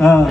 Ah,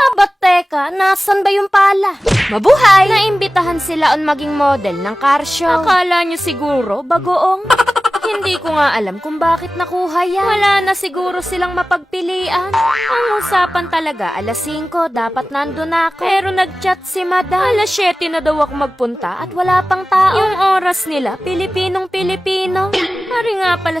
Aba, teka, nasan ba yung pala? Mabuhay! Naimbitahan sila on maging model ng car show. Akala nyo siguro, bagoong. Hindi ko nga alam kung bakit nakuha yan. Wala na siguro silang mapagpilian. Ang usapan talaga, alas 5, dapat nandun ako. Pero nagchat si madam. Alas 7 na daw ako magpunta at wala pang tao. Yung oras nila, Pilipinong-Pilipino. Hari nga pala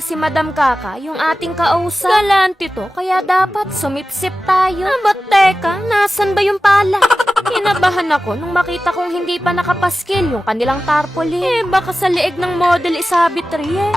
si Madam Kaka, yung ating kausap. Galante to, kaya dapat sumipsip tayo. Ah, ba't teka, nasan ba yung pala? Kinabahan ako nung makita kong hindi pa nakapaskil yung kanilang tarpaulin. Eh, baka sa leeg ng model isabitry eh.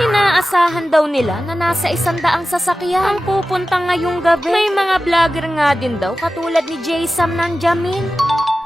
Inaasahan daw nila na nasa isandaang sasakyan ang pupunta ngayong gabi. May mga vlogger nga din daw katulad ni Jay Sam Nanjamin.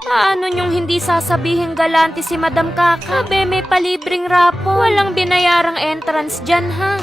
Paano niyong hindi sasabihin galante si Madam Kaka? Abe, may palibreng rapo. Walang binayarang entrance dyan, ha?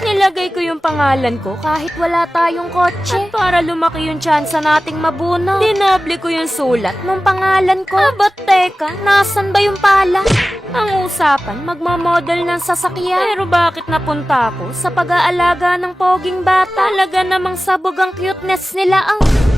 Nilagay ko yung pangalan ko kahit wala tayong kotse. At para lumaki yung tsansa nating mabuno, dinoble ko yung sulat ng pangalan ko. Aba, teka, nasan ba yung pala? Ang usapan, magmamodel ng sasakyan. Pero bakit napunta ako sa pag-aalaga ng poging bata? Talaga namang sabog ang cuteness nila ang...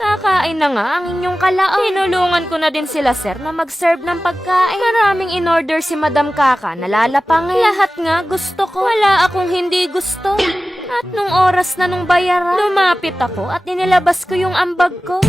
Kakain na nga ang inyong kalaon. Tinulungan ko na din sila sir na mag-serve ng pagkain. Maraming in-order si Madam Kaka, nalalapangin. Lahat nga gusto ko. Wala akong hindi gusto. At nung oras na nung bayaran, lumapit ako at inilabas ko yung ambag ko.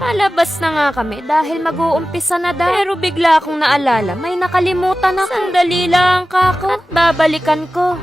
Palabas na nga kami dahil mag-uumpisa na daw. Pero bigla akong naalala, may nakalimutan ako. Sandali lang, kako. At babalikan ko.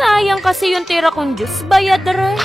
Sayang kasi yung tira kong juice, bayad rin.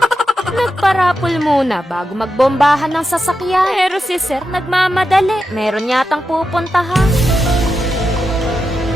Nagparapol muna bago magbombahan ng sasakyan. Pero si Sir nagmamadali. Meron yatang pupuntahan.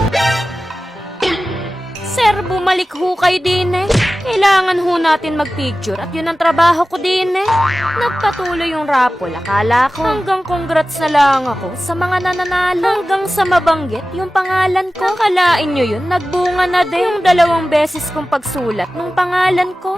Sir, bumalik ho kayo din eh. Kailangan ho natin magpicture at yun ang trabaho ko din eh. Nagpatuloy yung rapol, akala ko. Hanggang congrats na lang ako sa mga nananalo. Hanggang sa mabanggit yung pangalan ko. Kalain nyo yun, nagbunga na din. Yung dalawang beses kong pagsulat ng pangalan ko.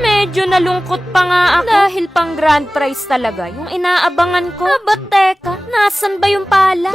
Medyo nalungkot pa nga ako. Dahil pang grand prize talaga yung inaabangan ko. Aba, teka, nasan ba yung pala?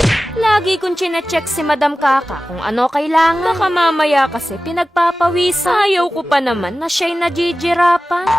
Lagi kong chinecheck si Madam Kaka kung ano kailangan. Baka mamaya kasi pinagpapawisa. Ayaw ko pa naman na siya'y najijirapan.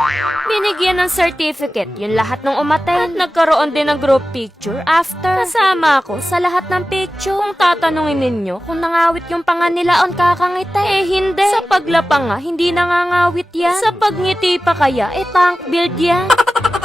Binigyan ng certificate yung lahat ng umaten. At nagkaroon din ng group picture after. Kasama ako sa lahat ng picture. Kung tatanungin ninyo kung nangawit yung panga nila on kakangiti, eh hindi. Sa paglapang nga, hindi nangangawit yan. Sa pagngiti pa kaya, eh tank build yan.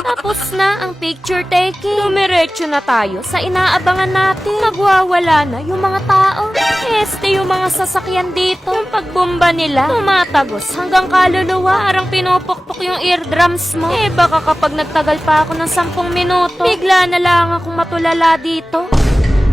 Tapos na ang picture taking. Dumiretso na tayo sa inaabangan natin. Magwawala na yung mga tao. Este yung mga sasakyan dito. Yung pagbomba nila, tumatagos hanggang kaluluwa. Parang pinupukpok yung eardrums mo. Eh baka kapag nagtagal pa ako ng sampung minuto, bigla na lang akong matulala dito.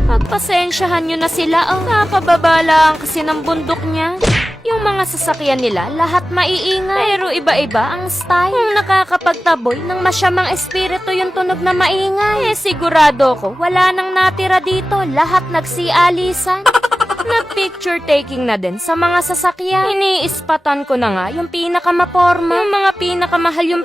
Pagpasensyahan nyo na sila, oh. Nakababa lang kasi ng bundok niya. Yung mga sasakyan nila, lahat maiingay. Pero iba-iba ang style. Kung nakakapagtaboy ng masyamang espiritu yung tunog na maingay, eh sigurado ko, wala nang natira dito. Lahat nagsialisan. Nag-picture taking na din sa mga sasakyan. Iniispatan ko na nga yung pinakamaporma, yung mga pinakamahal yung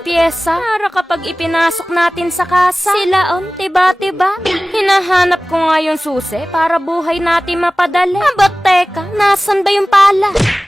pyesa para kapag ipinasok natin sa kasa. Sila on, tiba-tiba. Hinahanap ko nga yung susi para buhay natin mapadali. Aba, teka, nasan ba yung pala?